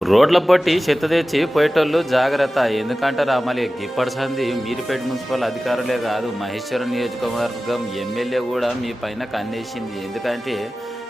రోడ్ల పొట్టి చెత్త తెచ్చి పోయేటోళ్ళు జాగ్రత్త. ఎందుకంటారా మళ్ళీ గిప్పటి సంది మీరుపేట మున్సిపల్ అధికారులే కాదు మహేశ్వరం నియోజకవర్గం ఎమ్మెల్యే కూడా మీ పైన కన్నేసింది. ఎందుకంటే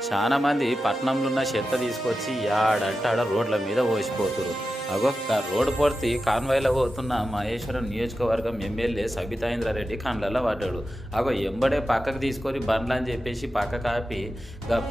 చాలా మంది పట్టణంలో ఉన్న చెత్త తీసుకొచ్చి యాడంటే ఆడ రోడ్ల మీద పోసిపోతురు. అగో రోడ్డు పొడితి కాన్వాయ్లో పోతున్న మహేశ్వరం నియోజకవర్గం ఎమ్మెల్యే సబితాయింద్రారెడ్డి కండ్లలో పడ్డాడు. అగో ఎంబడే పక్కకు తీసుకొని బండ్లు అని చెప్పేసి పక్క కాపి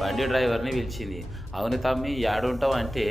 బండి డ్రైవర్ని పిలిచింది. అవును తమ్మి యాడుంటావు అంటే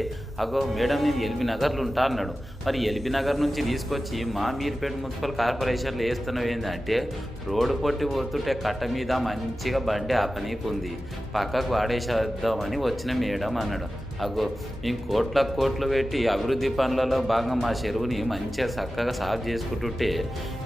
అగో మేడం నేను ఎల్బీ నగర్లో ఉంటా అన్నాడు. మరి ఎల్బీ నగర్ నుంచి తీసుకొచ్చి మా మీర్పేట మున్సిపల్ కార్పొరేషన్లో వేస్తున్నావు ఏంటంటే రోడ్డు పొట్టి పోతుంటే కట్ట మీద మంచిగా బండి ఆపనీకుంది. పక్కకు వాడేసేద్దామని వచ్చిన మేడం అన్నాడు. అగో మేము కోట్ల కోట్లు పెట్టి అభివృద్ధి పనులలో భాగంగా మా చెరువుని మంచిగా చక్కగా సాఫ్ చేసుకుంటుంటే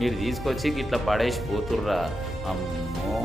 మీరు తీసుకొచ్చి ఇట్లా పడేసి పోతుర్రా. అమ్మో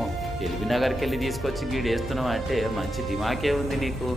ఎల్బీ నగర్కి వెళ్ళి తీసుకొచ్చి గీడు వేస్తున్నావు అంటే మంచి దిమాకే ఉంది నీకు.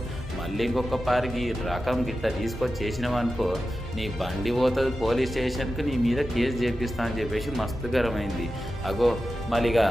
మళ్ళీ ఇంకొక పారికి రకం గిట్లా తీసుకొచ్చి చేసినావనుకో నీ బండి పోతుంది పోలీస్ స్టేషన్కి నీ మీద కేసు చేపిస్తా అని చెప్పేసి మస్తు గరమైంది అగో మళ్ళీగా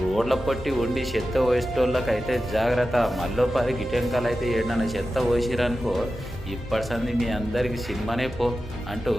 రోడ్ల పట్టి ఉండి చెత్త పోసేటోళ్ళకి అయితే జాగ్రత్త. మళ్ళీ పారి గిటెంకాలు అయితే ఏడన్నా చెత్త పోసిరనుకో ఇప్పటి సంది మీ అందరికీ సినిమానే పో అంటూ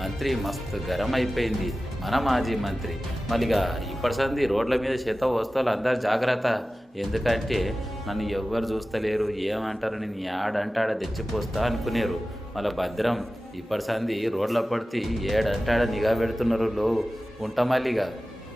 మంత్రి మస్తు గరం అయిపోయింది మన మాజీ మంత్రి. మళ్ళీగా ఇప్పటి సంది రోడ్ల మీద చేత వస్తువులు అందరు జాగ్రత్త. ఎందుకంటే నన్ను ఎవ్వరు చూస్తలేరు. ఏమంటారు? నేను ఏడంటాడ తెచ్చిపోస్తా అనుకునేరు. మళ్ళీ భద్రం. ఇప్పటి సంది రోడ్ల పడితే ఏడంటాడ నిఘా పెడుతున్నారు లో. ఉంటా మళ్ళీగా.